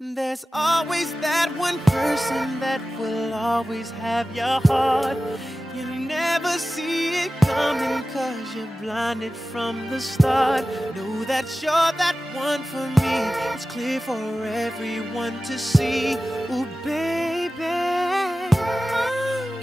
There's always that one person that will always have your heart. You never see it coming cause you're blinded from the start. Know that you're that one for me. It's clear for everyone to see. Ooh, baby.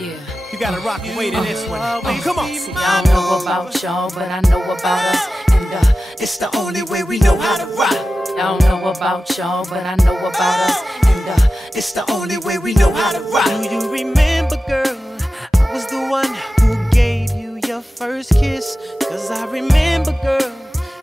Yeah. You gotta rock and wait in this one. Oh, come on. See, I don't know about y'all, but I know about us. And uh, it's the only way we know how to rock. I don't know about y'all, but I know about us. And uh, it's the only way we know how to rock. Do you remember, girl? I was the one who gave you your first kiss. Cause I remember, girl.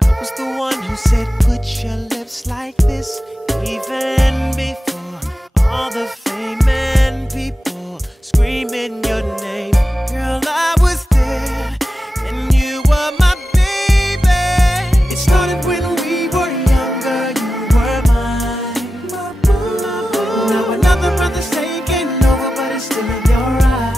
I was the one who said, put your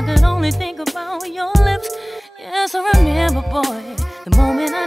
I could only think about your lips. Yes, I remember, boy, the moment I.